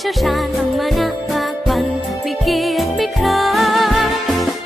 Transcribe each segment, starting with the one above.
เชี่ยวชาญต้องมานะปากบันไม่เกียจไม่คร้าน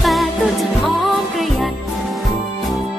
แปดรู้จักออมประหยัด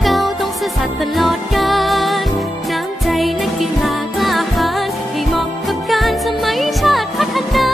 เก้าต้องซื่อสัตย์ตลอดกาลน้ำใจนักกีฬากล้าหาญให้เหมาะกับการสมัยชาติพัฒนา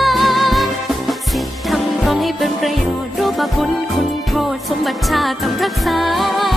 สิทธิ์ทำตนให้เป็นประโยชน์รู้บาปบุญคุณโทษสมบัติชาติต้องรักษา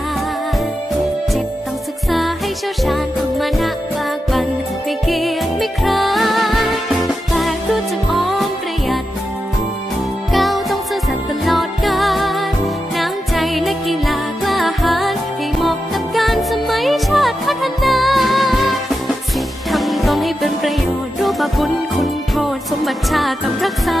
บุญคุณโทษสมบัติชาติต้องรักษา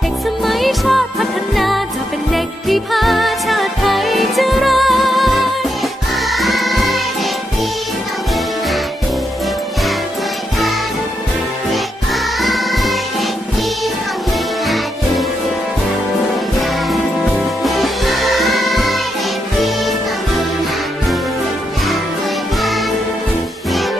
เด็กสมัยชาติ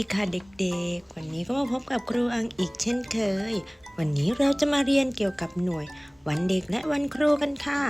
ดีค่ะเด็กๆ วันนี้ก็มาพบกับครูอังอีกเช่นเคย วันนี้เราจะมาเรียนเกี่ยวกับหน่วย วันเด็กและวันครูกันค่ะ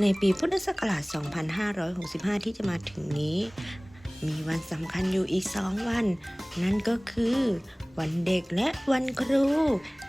ในปีพุทธศักราช 2565 ที่จะมาถึงนี้ มีวันสำคัญอยู่อีก 2 วัน นั่นก็คือ วันเด็กและวันครู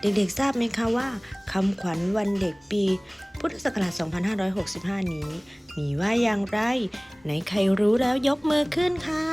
เด็กๆทราบไหมคะว่าคำขวัญวันเด็กปี พุทธศักราช 2565 นี้ มีว่าอย่างไร ไหนใครรู้แล้วยกมือขึ้นค่ะ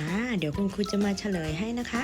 อ่าเดี๋ยวคุณครูจะมาเฉลยให้นะคะ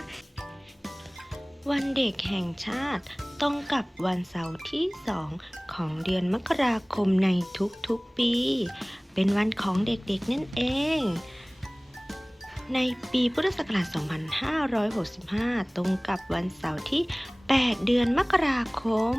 วันเด็กแห่งชาติตรงกับวันเสาร์ที่ 2 ของเดือนมกราคมในทุกๆปี เป็นวันของเด็กๆนั่นเอง ในปีพุทธศักราช 2565 ตรงกับวันเสาร์ที่ 8 เดือนมกราคม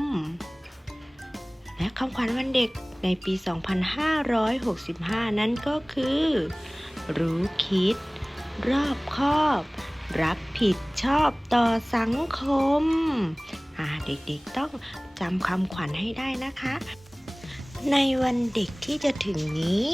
และคำขวัญวันเด็กในปี 2565 นั้นก็คือ รู้คิด รอบคอบ รับผิดชอบต่อสังคม เด็กๆต้องจำคำขวัญให้ได้นะคะ ในวันเด็กที่จะถึงนี้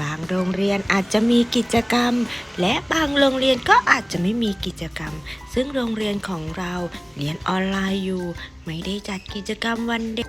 บางโรงเรียนอาจจะมีกิจกรรม และบางโรงเรียนก็อาจจะไม่มีกิจกรรม ซึ่งโรงเรียนของเราเรียนออนไลน์อยู่ ไม่ได้จัดกิจกรรมวันเด็ก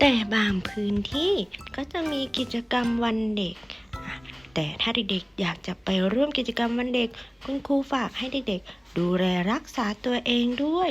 แต่บางพื้นที่ก็จะมีกิจกรรมวันเด็ก แต่ถ้าเด็กๆ อยากจะไปร่วมกิจกรรมวันเด็ก คุณครูฝากให้เด็กๆ ดูแลรักษาตัวเองด้วย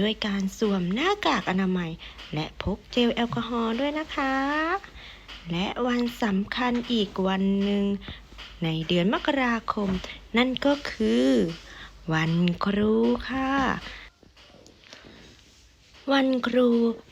ด้วยการสวมหน้ากากอนามัย และพกเจลแอลกอฮอล์ด้วยนะคะ และวันสำคัญอีกวันหนึ่ง ในเดือนมกราคม นั่นก็คือ วันครูค่ะ วันครู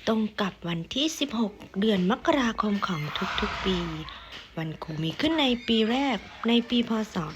ตรงกับวันที่ 16 เดือนมกราคมของทุกๆปี วันครูมีขึ้นในปีแรกในปีพศ 2500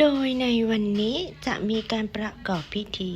โดยในวันนี้จะมีการประกอบพิธี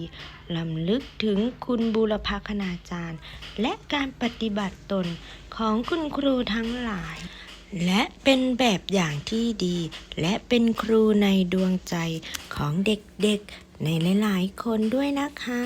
ลำลึกถึงคุณบูรพาคณาจารย์ และการปฏิบัติตนของคุณครูทั้งหลาย และเป็นแบบอย่างที่ดี และเป็นครูในดวงใจของเด็กๆ ในหลาย ๆ คนด้วยนะคะ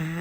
อ่า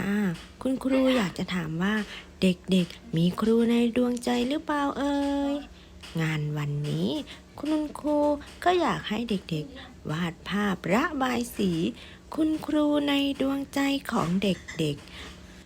คุณครูอยากจะถามว่า เด็กๆ มีครูในดวงใจหรือเปล่าเอ่ยงานวันนี้ คุณครูก็อยากให้เด็กๆ วาดภาพระบายสี คุณครูในดวงใจของเด็ก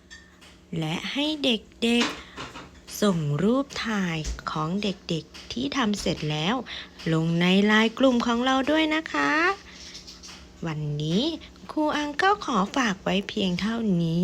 ๆ และให้เด็กๆ ส่งรูปถ่ายของเด็กๆ ที่ทำเสร็จแล้ว ลงในไลน์กลุ่มของเราด้วยนะคะ วันนี้ครูอังก็ขอฝากไว้เพียงเท่านี้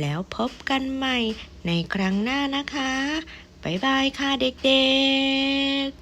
แล้วพบกันใหม่ในครั้งหน้านะคะ บ๊ายบายค่ะเด็กๆ